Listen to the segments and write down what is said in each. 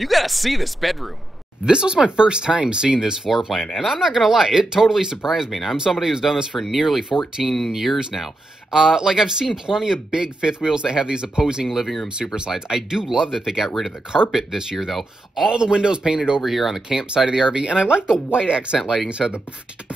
You gotta see this bedroom. This was my first time seeing this floor plan, and I'm not gonna lie, it totally surprised me. And I'm somebody who's done this for nearly 14 years now. Uh, like, I've seen plenty of big fifth wheels that have these opposing living room super slides. I do love that they got rid of the carpet this year, though. All the windows painted over here on the camp side of the RV, and I like the white accent lighting, so the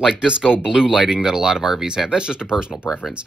like disco blue lighting that a lot of RVs have. That's just a personal preference.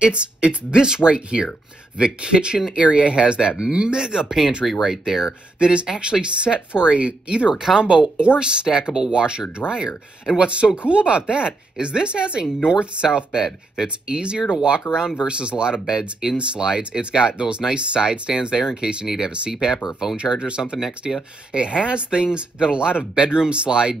It's it's this right here. The kitchen area has that mega pantry right there that is actually set for a either a combo or stackable washer dryer. And what's so cool about that is this has a north-south bed that's easier to walk around versus a lot of beds in slides. It's got those nice side stands there in case you need to have a CPAP or a phone charger or something next to you. It has things that a lot of bedroom slide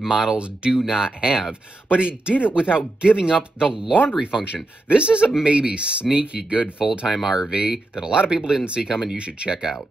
models do not have, but it did it without giving up the laundry function. This is a maybe sneaky good full-time RV that a lot of people didn't see coming you should check out.